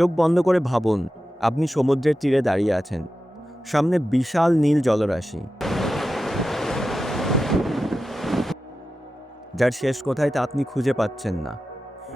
চোখ বন্ধ করে ভাবুন, আপনি সমুদ্রের তীরে দাঁড়িয়ে আছেন। সামনে বিশাল নীল জলরাশি। যার শেষ কোথায় তা আপনি খুঁজে পাচ্ছেন না।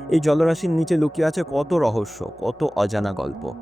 এই জলরাশির নিচে লুকিয়ে আছে কত রহস্য, কত অজানা গল্প।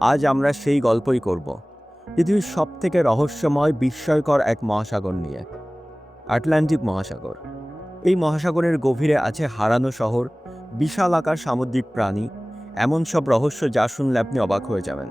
আজ আমরা সেই গল্পই করব। পৃথিবীর সব থেকে রহস্যময়, বিস্ময়কর এক মহাসাগর নিয়ে। আটলান্টিক মহাসাগর। এই মহাসাগরের গভীরে আছে হারানো শহর, বিশাল আকার সামুদ্রিক প্রাণী এমন সব রহস্য যা শুনলে আপনি অবাক হয়ে যাবেন।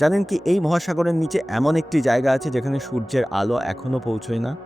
জানেন কি এই মহাসাগরের নিচে এমন একটি জায়গা আছে যেখানে সূর্যের আলো এখনও পৌঁছয় না?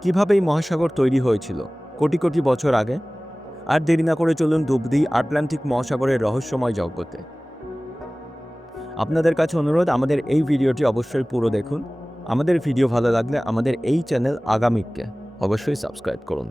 কীভাবে এই মহাসাগর তৈরি হয়েছিল কোটি কোটি বছর আগে? আর দেরি না করে চলুন ডুব দিই আটলান্টিক মহাসাগরের রহস্যময় জগতে। আপনাদের কাছে অনুরোধ, আমাদের এই ভিডিওটি অবশ্যই পুরো দেখুন। আমাদের ভিডিও ভালো লাগলে আমাদের এই চ্যানেল আগামীকে অবশ্যই সাবস্ক্রাইব করুন।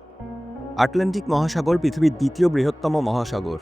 আটলান্টিক মহাসাগর পৃথিবীর দ্বিতীয় বৃহত্তম মহাসাগর।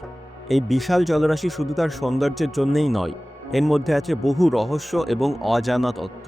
এই বিশাল জলরাশি শুধু তার সৌন্দর্যের জন্যেই নয়, এর মধ্যে আছে বহু রহস্য এবং অজানা তথ্য।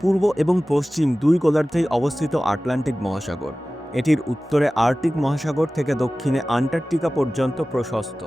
পূর্ব এবং পশ্চিম দুই গোলার্ধেই অবস্থিত আটলান্টিক মহাসাগর। এটির উত্তরে আর্কটিক মহাসাগর থেকে দক্ষিণে আন্টার্কটিকা পর্যন্ত প্রশস্ত।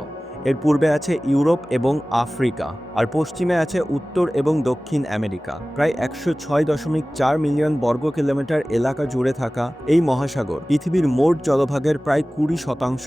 এর পূর্বে আছে ইউরোপ এবং আফ্রিকা, আর পশ্চিমে আছে উত্তর এবং দক্ষিণ আমেরিকা। প্রায় একশো ছয় দশমিক চার মিলিয়ন বর্গ কিলোমিটার এলাকা জুড়ে থাকা এই মহাসাগর পৃথিবীর মোট জলভাগের প্রায় কুড়ি শতাংশ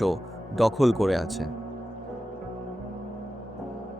দখল করে আছে।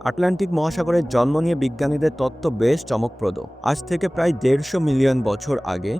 আটলান্টিক মহাসাগরের জন্ম নিয়ে বিজ্ঞানীদের তত্ত্ব বেশ চমকপ্রদ। আজ থেকে প্রায় দেড়শো মিলিয়ন বছর আগে,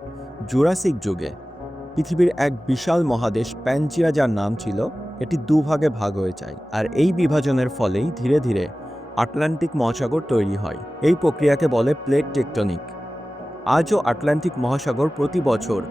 জুরাসিক যুগে, পৃথিবীর এক বিশাল মহাদেশ প্যানচিয়া যার নাম ছিল, এটি দুভাগে ভাগ হয়ে যায়। আর এই বিভাজনের ফলেই ধীরে ধীরে আটলান্টিক মহাসাগর তৈরি হয়। এই প্রক্রিয়াকে বলে প্লেট টেকটনিক। আজও আটলান্টিক মহাসাগর প্রতি বছর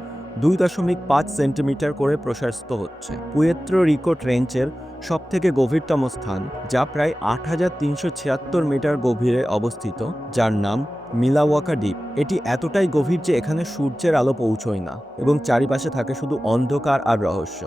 দুই দশমিক পাঁচ সেন্টিমিটার করে প্রশস্ত হচ্ছে। পুয়েত্রো রিকো ট্রেঞ্চের সবথেকে গভীরতম স্থান, যা প্রায় আট হাজার তিনশো ছিয়াত্তর মিটার গভীরে অবস্থিত, যার নাম মিলাওয়াকা দ্বীপ। এটি এতটাই গভীর যে এখানে সূর্যের আলো পৌঁছয় না, এবং চারিপাশে থাকে শুধু অন্ধকার আর রহস্য।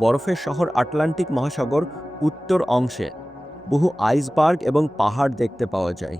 বরফের শহর আটলান্টিক মহাসাগর উত্তর অংশে বহু আইসবার্গ এবং পাহাড় দেখতে পাওয়া যায়।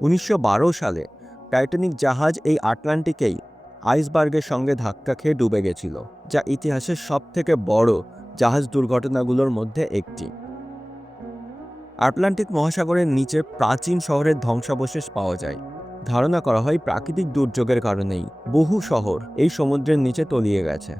উনিশশো বারো সালে টাইটানিক জাহাজ এই আটলান্টিকেই আইসবার্গের সঙ্গে ধাক্কা খেয়ে ডুবে গেছিল, যা ইতিহাসের সবথেকে বড় জাহাজ দুর্ঘটনাগুলোর মধ্যে একটি। আটলান্টিক মহাসাগরের নিচে প্রাচীন শহরের ধ্বংসাবশেষ পাওয়া যায়। ধারণা করা হয় প্রাকৃতিক দুর্যোগের কারণেই বহু শহর এই সমুদ্রের নিচে তলিয়ে গেছে।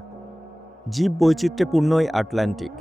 জীব বৈচিত্র্যপূর্ণ এই আটলান্টিক।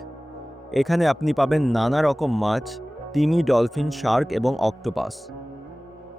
এখানে আপনি পাবেন নানা রকম মাছ, তিমি, ডলফিন, শার্ক এবং অক্টোপাস।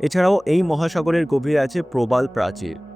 এছাড়াও এই মহাসাগরের গভীরে আছে প্রবাল প্রাচীর।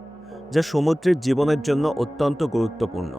যা সমুদ্রের জীবনের জন্য অত্যন্ত গুরুত্বপূর্ণ।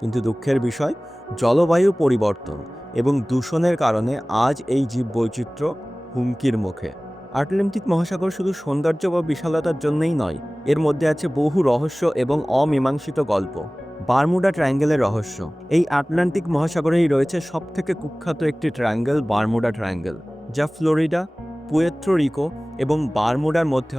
কিন্তু দুঃখের বিষয়, জলবায়ু পরিবর্তন এবং দূষণের কারণে আজ এই জীববৈচিত্র্য হুমকির মুখে। আটলান্টিক মহাসাগর শুধু সৌন্দর্য বা বিশালতার জন্যই নয়, এর মধ্যে আছে বহু রহস্য এবং অমীমাংসিত গল্প। বারমুডা ট্রায়াঙ্গেলের রহস্য। এই আটলান্টিক মহাসাগরেই রয়েছে সবথেকে কুখ্যাত একটি ট্রায়াঙ্গেল, বারমুডা ট্রায়াঙ্গেল, যা ফ্লোরিডা পুয়েত্রো রিকো এবং বারমুডার মধ্যে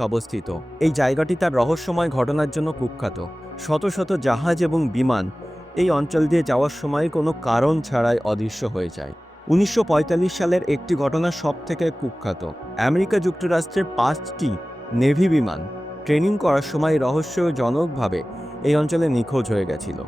অবস্থিত। এই জায়গাটি তার রহস্যময় ঘটনার জন্য কুখ্যাত। শত শত জাহাজ এবং বিমান এই অঞ্চল দিয়ে যাওয়ার সময় কোনো কারণ ছাড়াই অদৃশ্য হয়ে যায়। উনিশশো পঁয়তাল্লিশ সালের একটি ঘটনা সব থেকে কুখ্যাত। আমেরিকা যুক্তরাষ্ট্রের পাঁচটি নেভি বিমান ট্রেনিং করার সময় রহস্যজনকভাবে এই অঞ্চলে নিখোঁজ হয়ে গেছিল।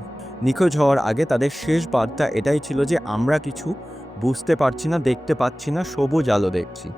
নিখোঁজ হওয়ার আগে তাদের শেষ বার্তা এটাই ছিল যে, আমরা কিছু বুঝতে পারছি না, দেখতে পাচ্ছি না, সবুজ আলো দেখছি।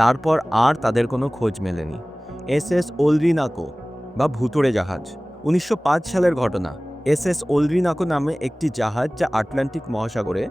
তারপর আর তাদের কোনো খোঁজ মেলেনি। এস এস ওলরিনাকো বা ভুতুড়ে জাহাজ। উনিশশো পাঁচ সালের ঘটনা। এস এস ওলরিনাকো নামে একটি জাহাজ যা আটলান্টিক মহাসাগরে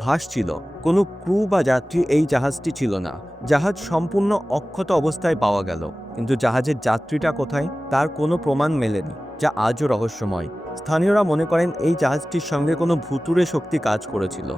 ভাসছিল কোনো ক্রু বা যাত্রী এই জাহাজটি ছিল না। জাহাজ সম্পূর্ণ অক্ষত অবস্থায় পাওয়া গেল। কিন্তু জাহাজের যাত্রীটা কোথায় তার কোনো প্রমাণ মেলেনি, যা আজও রহস্যময়। স্থানীয়রা মনে করেন এই জাহাজটির সঙ্গে কোনো ভুতুড়ে শক্তি কাজ করেছিল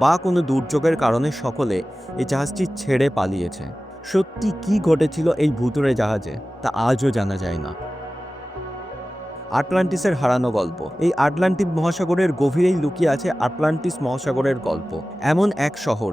বা কোনো দুর্যোগের কারণে সকলে এই জাহাজটি ছেড়ে পালিয়েছে। সত্যি কি ঘটেছিল এই ভুতুড়ে জাহাজে তা আজও জানা যায় না। আটলান্টিসের হারানো গল্প। এই আটলান্টিক মহাসাগরের গভীরেই লুকিয়ে আছে আটলান্টিস মহাসাগরের গল্প। এমন এক শহর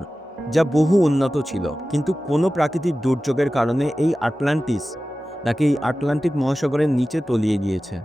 যা বহু উন্নত ছিল, কিন্তু কোনো প্রাকৃতিক দুর্যোগের কারণে এই আটলান্টিস নাকি এই আটলান্টিক মহাসাগরের নিচে তলিয়ে গিয়েছে।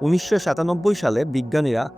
উনিশশো সালে বিজ্ঞানীরা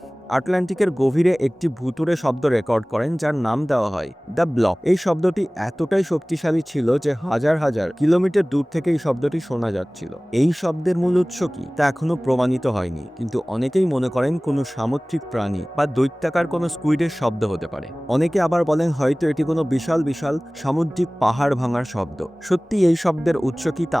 আটলান্টিকের গভীরে একটি ভুতুরে শব্দ রেকর্ড করেন যার নাম দেওয়া হয় দ্য ব্লক। এই শব্দটি এতটাই শক্তিশালী ছিল যে হাজার হাজার কিলোমিটার দূর থেকে এই শব্দটি শোনা যাচ্ছিল। এই শব্দের মূল উৎস কি তা এখনও প্রমাণিত হয়নি, কিন্তু অনেকেই মনে করেন কোনো সামুদ্রিক প্রাণী বা দৈত্যাকার কোনো স্কুইডের শব্দ হতে পারে। অনেকে আবার বলেন হয়তো এটি কোনো বিশাল বিশাল সামুদ্রিক পাহাড় ভাঙার শব্দ। সত্যি এই শব্দের উৎস কি তা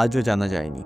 আজও জানা যায়নি।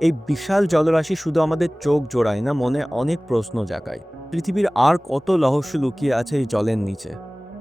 এই বিশাল জলরাশি শুধু আমাদের চোখ জোড়ায় না, মনে অনেক প্রশ্ন জাগায়। পৃথিবীর আর কত রহস্য লুকিয়ে আছে এই জলের নিচে?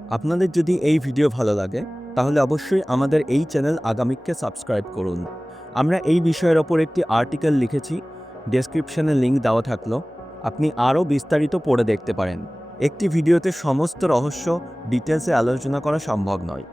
আপনাদের যদি এই ভিডিও ভালো লাগে, তাহলে অবশ্যই আমাদের এই চ্যানেল আগামীকে সাবস্ক্রাইব করুন। আমরা এই বিষয়ের ওপর একটি আর্টিকেল লিখেছি, ডেসক্রিপশনে লিঙ্ক দেওয়া থাকল, আপনি আরও বিস্তারিত পড়ে দেখতে পারেন। একটি ভিডিওতে সমস্ত রহস্য, ডিটেলসে আলোচনা করা সম্ভব নয়।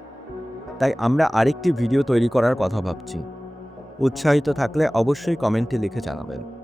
তাই আমরা আরেকটি ভিডিও তৈরি করার কথা ভাবছি। উৎসাহিত থাকলে অবশ্যই কমেন্টে লিখে জানাবেন।